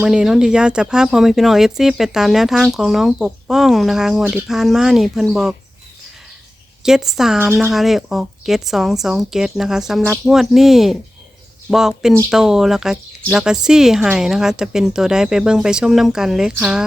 มื่อนี้น้องทิยาจะพาพ่อแม่พี่น้องเอฟซีไปตามแนวทางของน้องปกป้องนะคะงวดที่ผ่านมานี่เพิ่นบอกเกตสามนะคะเลขออกเกตสองสองเกตนะคะสำหรับงวดนี้บอกเป็นโตแล้วก็แล้วก็ซี่ให้นะคะ จะเป็นตัวใดไปเบิ่งไปชมน้ำกันเลยค่ะ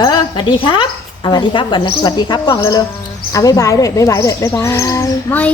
เออสวัสดีครับอะสวัสดีครับก่อนนะสวัสดีครับกล้องเร็วๆอะบ๊ายบายด้วยบ๊ายบายด้วยบ๊ายบายไม่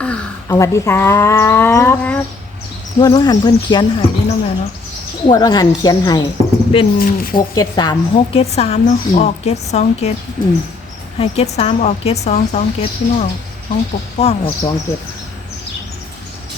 อ่าเอาสวัสดีครับ ครับงวดว่าหันเพิ่นเขียนให้ด้วยเนาะแม่เนาะ งวดว่าหันเขียนให้เป็นหกเจ็ดสาม หกเกตสามเนาะอืม ออกเกตสองเกตอืมให้เกตสามออกเกตสองสองเกตพี่น้องของปกป้อง ออกสองเจ็ด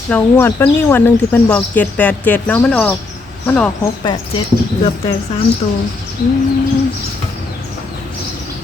เรางวดเปิ้นนี่วันหนึ่งที่เพิ่นบอกเจ็ดแปดเจ็ดแล้วมันออก มันออกหกแปดเจ็ดเกือบแตกสามตัวอืม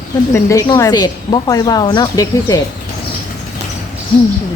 เพิ่นเป็นเด็กน้อยบ่ค่อยเบาเนาะเด็กพิเศษ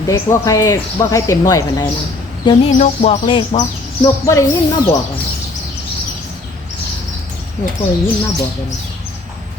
เด็กว่าใครว่าใครเต็มร้อยปานใดนะเดี๋ยวนี้นกบอกเลขบ่นกบ่ได้ยินมาบอกอะ นกบ่ได้ยินมาบอกเลย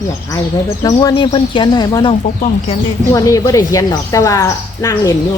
อยากหายไปเบิดแล้วงวดนี้เพิ่นเขียนให้บ่น้องปกป้องเขียนเลขงวดนี้บ่ได้เขียนดอก แต่ว่านั่งเล่นอยู่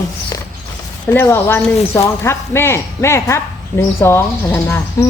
เขาเรียกว่าว่าหนึ่งสองครับ แม่ แม่ครับหนึ่งสองท่านว่าอื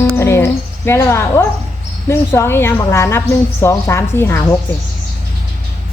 มก็เดี๋ยวแม่เลยว่าโอ้หนึ่งสองนี่ยังบักหลานับหนึ่งสองสามสี่ห้าหกสิ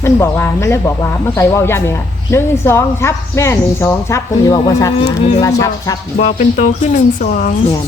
มันบอกว่ามันเลยบอกว่ามันใส่ว่าวย่ามีละหนึ่งสองชับ แม่หนึ่งสองชับคนนี้บอกว่าชับนะมันว่าชับชับ บอกเป็นโตขึ้นหนึ่งสอง เนี่ย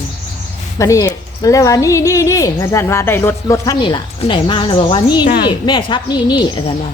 วันนี้ มันเลยว่านี่นี่นี่อาจารย์ว่าได้รถรถคันนี้ล่ะอันไหนมาแล้วบอกว่านี่นี่แม่ชับนี่นี่อาจารย์ว่า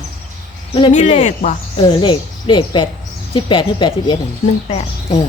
มันเลยมีป็นเลขบ่เออเลขเลขแปดสิบแปดถึงแปดสิบเอ็ดหนึ่งแปดเออ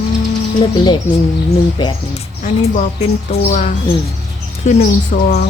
อืมมันเลยเป็นเลขหนึ่งหนึ่งแปดนี่อันนี้บอกเป็นตัวอืมคือหนึ่งสอง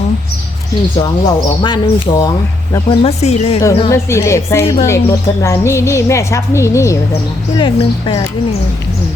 หนึ่งสองเว่าออกมาหนึ่งสองแล้วเพิ่นมาสี่เลขเออมันสี่เหล็กใส่สี่บิ่งเหล็กรถคนมานี่นี่แม่ชับนี่นี่ว่าซั่นนะที่เลขหนึ่งแปดที่นี่อืม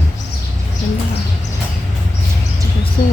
เห็นป่ะจะสู้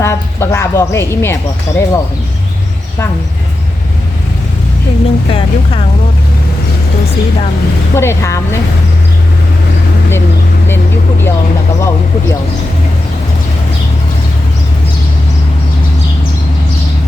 ว่าบักลาบอกเลขอีแม่บอกก็ได้บอกฟังเลขหนึ่งแปดยุคขางรถ ตัวสีดก็ได้ถามเลยเล่นเล่นอยู่ผู้เดียวแล้วก็เว้าอยู่ผู้เดียว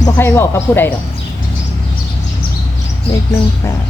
บ่ใครเว้ากับผู้ใดดอกำเลขหนึ่งแปด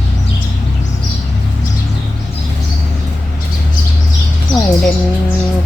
โอ้ยเล่น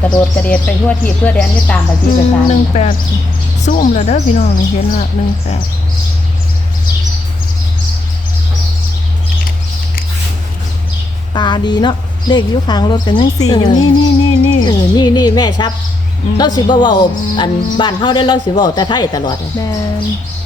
กระโดดกระเดียดไปทั่วที่เพื่อแดนที่ตามไปที่ประสานหนึ่งแปดซุ่มแล้วเด้อพี่น้องนี่เห็นละหนึ่งแปดตาดีเนาะเลขยุคขางรถเป็นทั้งสี่อยู่นี่นี่นี่นี่เออนี่นี่แม่ชับอืมเราสิบ่เว้าอันบ้านเฮาได้เราสิเว้าแต่ไทยตลอดแมน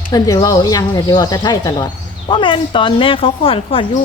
เพิ่นสิเว้าอีหยังเพิ่นก็สิเว้าแต่ไทยตลอดว่าแมนตอนแม่เขาขอดขอดอยู่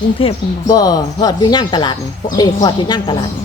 กรุงเทพคุณบอกบ่ทอดอยู่ย่างตลาดนี่เอ้ยทอดอยู่ย่างตลาดนี่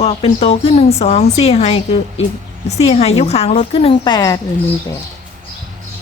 บอกเป็นโตขึ้นหนึ่งสองสี่ไฮคืออีกสี่ไฮยุคขางรถขึ้นหนึ่งแปดเออมีแต่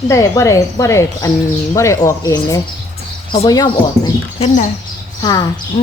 ได้บ่ได้บ่ได้อันบ่ได้ออกเองเด้เขาบ่ยอมออกนะเห็นได้ค่ะอื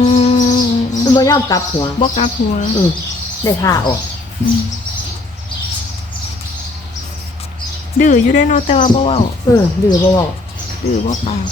มมันบ่ยอมกลับหัวบอกกลับหัวอืมได้พาออกดื้ออยู่ได้เนาะแต่ว่าบ่เว้าเออดื้อบ่เว้าดื้อบ่ปาก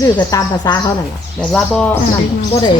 ดื้อก็ตามภาษาเขานั่นล่ะแบบว่าบ่อ่านั่นเด็กน้อยบ่ได้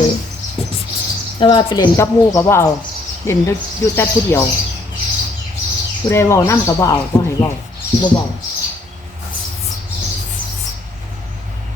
แต่ว่าไปเล่นกับหมู่ก็บ่เอาเล่นอยู่อยู่แต่ผู้เดียว ผู้ใดเว้านำก็บ่เอาบ่ให้เว้าบ่เว้า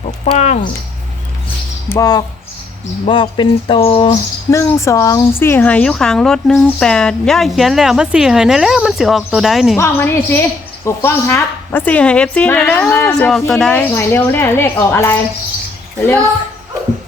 ปกป้อง บอกบอกเป็นโตหนึ่งสองสี่ไฮยุคขางรถหนึ่งแปดย่ายเขียนแล้วมาสี่ไฮในแล้วมันสิออกตัวใดนี่กล้องมานี่สิปกป้องครับมาสี่ไฮเอฟซีในแล้วสิออกตัวใดชี้เลขหน่อยเร็วเนี่ยเลขออกอะไรเร็ว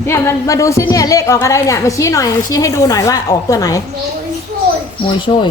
เนี่ยมันมาดูซิเนี่ยเลขออกอะไรเนี่ยมาชี้หน่อยชี้ให้ดูหน่อยว่าออกตัวไหนมวยช่วย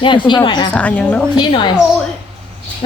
เนี่ยชี้หน่อยภาอะษาอย่างเนาะชี้หน่อย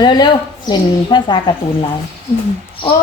เร็วเร็วๆเล่นภาษาการ์ตูนลายโอ้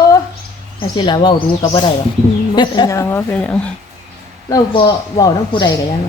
ถ้าสิละเว้าดูกับบ่ได้หรอกอืมบ่เป็นหยังว่าเป็นหยังเราบ่เว้าน้ำผู้ใดก็ยัง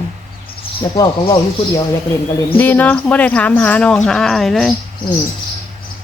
อยากเว้าก็เว้าอยู่ผู้เดียวอยากเล่นก็เล่นอยู่ผู้ดียวเนาะบ่ได้ถามหาน้องหาอะไรเลย อืม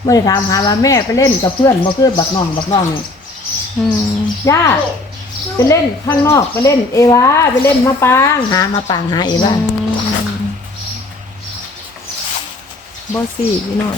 ไม่ได้ถามหาว่าแม่ไปเล่นกับเพื่อนบ่คือบักน้องบักน้องนี่อืมย่า ไปเล่นข้างนอกไปเล่น เอวาไปเล่นมาปางหามาปางหาเอวาบ่สี่พี่น้อง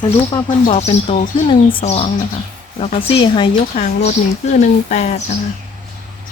สรุปว่าเพิ่นบอกเป็นโตคือหนึ่งสองนะคะ แล้วก็สี่ไฮยกหางรถนี่คือหนึ่งแปดนะคะ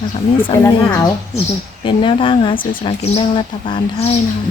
นะคะมีคิดสำไปแล้วเนียหนาวเป็นแนวทางหาซื้อสลากกินแบ่งรัฐบาลไทยนะคะ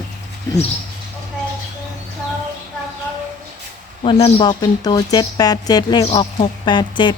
วันนั้นบอกเป็นโตเจ็ดแปดเจ็ดเลขออกหกแปดเจ็ด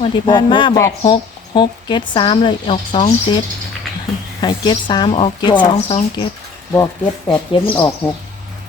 วันที่ผ่านมาบอกหก หกเกตสามเลยออกสองเจ็ดหายเกตสามออกเกตสองสองเกตบอกเจ็ดแปดเจ็ดมันออกหก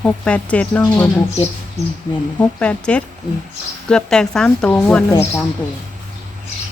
หกแปดเจ็ดเนาะงหวดกนั้นเจ็ดอืมแม่นไหมหกแปดเจ็ดอืมเกือบแตกสามตัวงงววดดหแปนึงดสามตัว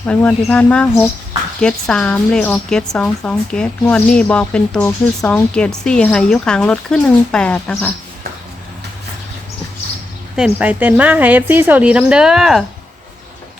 วันงวดที่ผ่านมาหกเกตสามเลขออกเกตสองสองเกตงวดนี้บอกเป็นตัวคือสองเกตสี่ใหายุขางรถขึ้นหนึ่งแปดนะคะ เต้นไปเต้นมาให้เอฟซีสวัสดีน้ำเด้อ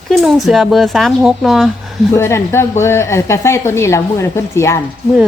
ขึ้นนุงเสือเบอร์สามหกเนาะเบอร์นั่นก็เบอร์เอ่อกระไส้ตัวนี้แล้วมือน่ะเพิ่นเสียอันมือ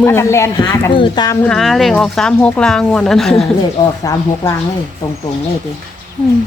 มืมืออกันแลนหากันมือตามหาเลขออกสามหกลางวดนั้นเออเลขออกสามหกลางเลยตรงๆเลยติม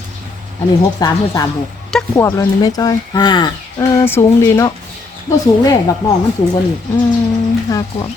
อันนี้หกสามคือสามหกจักขวบเลยนี่แม่จ้อย ห้าเออ สูงดีเนาะก็สูงเลยบักน้องมันสูงกว่านี้ อืมห้าขวบ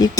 อีก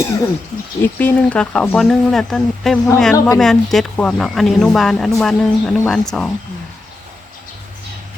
อีกปีหนึ่งกับเขาปหนึ่งแล้วต้นเอ้ยพ่อแมนพ่อแมนเจ็ดขวบเนาะอันนี้อนุบาลอนุบาลหนึ่งอนุบาลสอง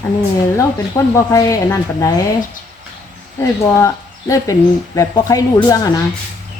อันนี้เราเป็นคนบ่ใครอันนั้นปานใดเลยบ่เลยเป็นแบบบ่ใครรู้เรื่องอะนะ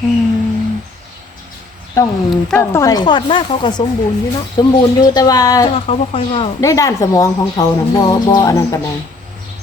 อืมต้องถ้าตอนใส่คลอดมากเขาก็สมบูรณ์อยู่เนาะสมบูรณ์อยู่แต่ว่า แต่ว่าเขาบ่ค่อยเว้าในด้านสมองของเขานะบ่บ่อันนั้นปานใด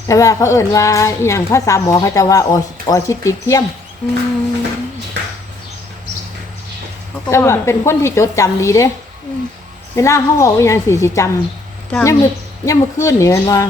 แต่ว่าเขาเอิ่นว่าอหย่างภาษาหมอเขาจะว่าออออชิติเทียม อืมเขาก็แต่ว่าเป็นคนที่จดจำดีเด้ อืมเวลาเขาบอกอหย่างสิสิจำจำย่ำมือ ย่ำมือคืนนี่มันว่า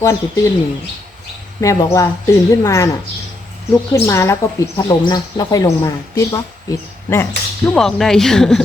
ก่อนสิตื่นนี่แม่บอกว่าตื่นขึ้นมาน่ะ ลุกขึ้นมาแล้วก็ปิดพัดลมนะแล้วค่อยลงมาปิดบ่ปิดแน่ลูกบอกได้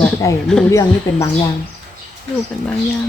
บอกได้รู้เรื่องนี้เป็นบางอย่างลูกเป็นบางอย่าง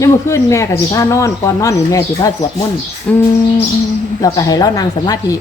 ย่ำมือคืนแม่กับสิผ้านอนก่อนนอนนี่แม่สิผ้าสวดมนต์อืมอืมเราก็ให้เรานั่งสมาธิ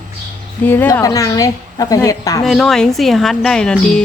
ดีแล้เราวก็นั่งเลยเราก็เฮ็ดตามน้อยๆจังซี่ฮัดได้น่ะดี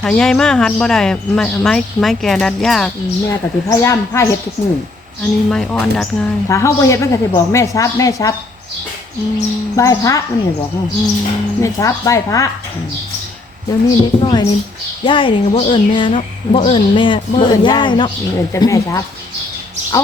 ถ้าใหญ่มากฮัดบ่ได้ไม้ไม้ไม้แก่ดัดยากอืมแม่ก็สิพยายามพาเฮ็ดทุกมื้อ อันนี้ไม้อ่อนดัดง่ายถ้าเฮาบ่เฮ็ดมันก็สิบอกแม่ชับแม่ชับอืมไหว้พระมันนี่บอกเฮาอืมแม่ชับไหว้พระอืม เดี๋ยวนี้เล็กน้อยนี่ย่ายนี่ก็บ่เอิ้นแม่เนาะบ่เอิ้นแม่บ่เอิ้นย่ายเนาะเอิ้นแต่แม่ชับ เอ้า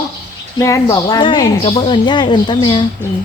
แม่นบอกว่าย่ายแม่นี่ก็บ่เอิ้นย่ายเอิ้นแต่แม่อืม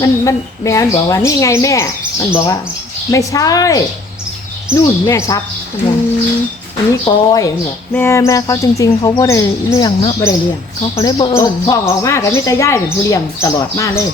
มันมันแม่มันบอกว่านี่ไงแม่ มันบอกว่า ไม่ใช่ นู่นแม่ชับมันอืบอกม อันนี้กอยมันบอกแม่แม่เขาจริง ๆ เขาบ่ได้เลี้ยงเนาะไม่ได้เลี้ยงเขาก็เลยบ่ตเอิ้นกพ่อออกมาก็ไม่แต่ย่ายเป็นผู้เลี้ยงตลอดมาเลย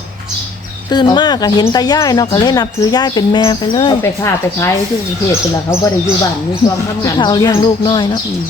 ตื่นมากก็เห็นแต่ย่ายเนาะก็เลยนับถือย่ายเป็นแม่ไปเลยเขาไปค้าไปขายที่กรุงเทพเป็นละเขาไม่ได้อยู่บ้านมีความทำผู้งานเฒ่าเลี้ยงลูกน้อยเนาะอืม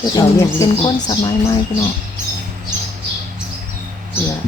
ผู้เป็เฒ่านเลี้ยงลูกเป็นคนสมัยใหม่พี่น้องเนี่ย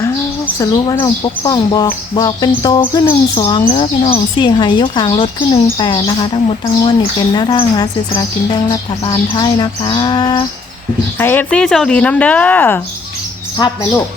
อ้าวสรุปว่าน้องปกป้องบอกบอกเป็นโตขึ้นหนึ่งสองเด้อพี่น้องสี่หายยกขางรถขึ้นหนึ่งแปดนะคะ ทั้งหมดทั้งมวลนี่เป็นแนวทางหาซื้อสลากกินแบ่งรัฐบาลไทยนะคะให้เอฟซีโชคดีน้ำเด้อภาพไหมลูก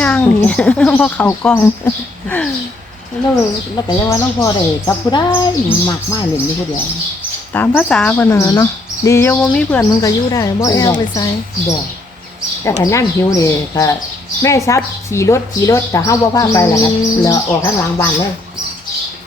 ย่างนี่เพราะเขากล้องแล้วแล้วก็ยังว่าน้องพ่อได้กับผู้ได้หมักไม้เล่นอยู่ผู้เดียวตามภาษาเพิ่นน่ะเนาะดีโยมมีเพื่อนมันก็อยู่ได้บ่แอลไปใส่บอกแต่ขันนั่งหิวนี่ค่ะ แม่ชับขี่รถขี่รถแต่ห้าบ่พาไปแล้วก็แล้วออกข้างหลังบ้านเลย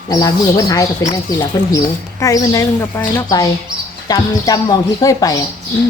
แล้วลามือเพิ่นหายก็เป็นจังซี่แหละเพิ่นหิวไกลเพิ่นใดเพิ่นก็ไปเนาะไปจำจำหมองที่เคยไปอะอื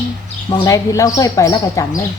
มหมองใดที่เราเคยไปแล้วก็จำเลย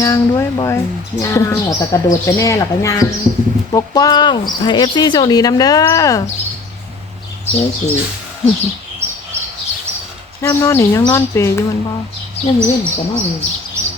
ย่างด้วยบ่อย ย่างแล้วก็กระโดดไปแน่แล้วก็ย่างปกป้องให้เอฟซีโชคดีน้ำเด้อเฮ้ยสิน้ำนอนนี่ยังนอนเปรย์อยู่มันบ่ยังมีเว้นก็นอนอยู่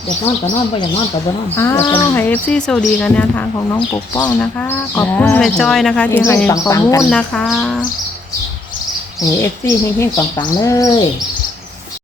อยากนอนก็นอนบ่อยากนอนก็บ่นอนอ้าแล้วแต่วให้เอฟซีโชคดีกันแนวทางของน้องปกป้องนะคะ ขอบคุณจ้าแม่จอยนะคะ ที่ให้ให้ปังๆข้อมูกัลนนะคะให้ FC เฮงๆปังๆเลยค